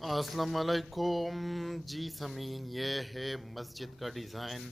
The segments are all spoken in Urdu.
السلام علیکم۔ جی سمین، یہ ہے مسجد کا ڈیزائن۔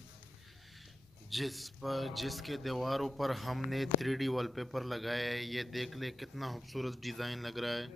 جس پر، جس کے دیواروں پر ہم نے تھری ڈی وال پیپر لگایا ہے یہ دیکھ لے کتنا خوبصورت ڈیزائن لگ رہا ہے۔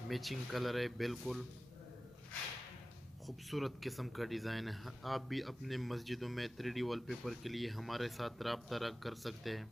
میچنگ کلر ہے، بالکل۔ خوبصورت قسم کا ڈیزائن ہے۔ آپ بھی اپنے مسجدوں میں تھری ڈی وال پیپر کے لیے ہمارے ساتھ رابطہ رکھ کر سکتے ہیں۔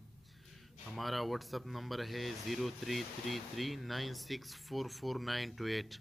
ہمارا واٹس اپ نمبر ہے zero three three three nine six four four nine two eight.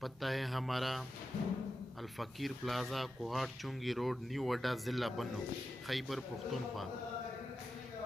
پتہ ہے ہمارا Alfaqir plaza, Kohat Chungi road, new اڈا ضلع، بنو، خیبر پختونخوا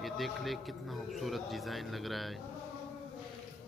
یہ دیکھ لیں کتنا خوبصورت ڈیزائن لگ رہا ہے۔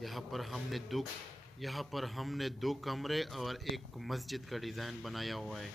یہاں پر ہم نے دو، یہاں پر ہم نے دو کمرے اور ایک مسجد کا ڈیزائن بنایا ہوا ہے۔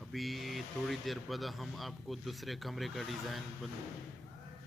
ابھی تھوڑی دیر بعد ہم آپ کو دوسرے کمرے کا ڈیزائن بن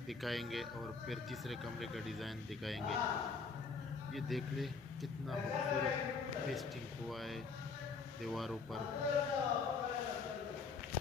دکھائیں گے اور پھر تیسرے کمرے کا ڈیزائن دکھائیں گے۔ یہ دیکھ لیں کتنا خوبصورت پیسٹنگ ہوا ہے دیواروں پر۔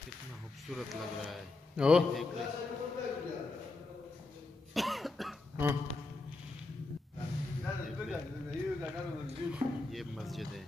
کتنا خوبصورت لگ رہا ہے۔ دیکھ لیں ہاں۔ یہ مسجد ہے۔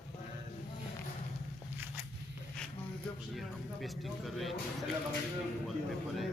یہ ہم پیسٹنگ کر رہے ہیں۔ دوسرے کمرے کی وال پیپر ہے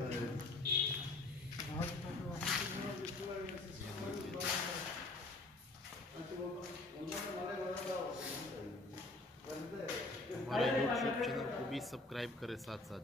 ہمارے یوٹیوب چینل کو بھی سبسکرائب کریں ساتھ ساتھ،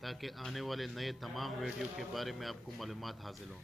تاکہ آنے والے نئے تمام ویڈیو کے بارے میں آپ کو معلومات حاصل ہوں۔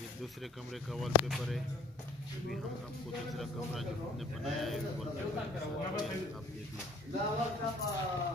یہ دوسرے کمرے کا وال پیپر ہے۔ ابھی ہم آپ کو دوسرا کمرہ جو ہم نے بنایا ہے وال پیپر کے ساتھ آپ دیکھ لیں۔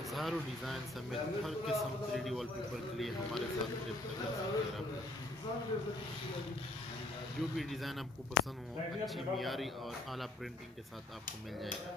ہزاروں ڈیزائن سمیت ہر قسم تھری ڈی وال پیپر کے لیے ہمارے ساتھ ٹرپ کر سکتے ہیں۔ جو بھی ڈیزائن آپ کو پسند ہو، اچھی معیاری اور اعلیٰ پرنٹنگ کے ساتھ آپ کو مل جائے گا۔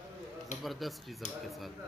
زبردست رزلٹ کے ساتھ۔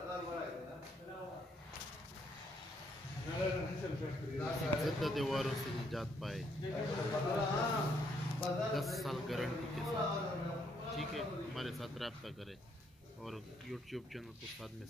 زندہ دیواروں سے نجات پائے۔ دس سال گارنٹی کے ساتھ۔ ٹھیک ہے، ہمارے ساتھ رابطہ کرے۔ ютуб нмир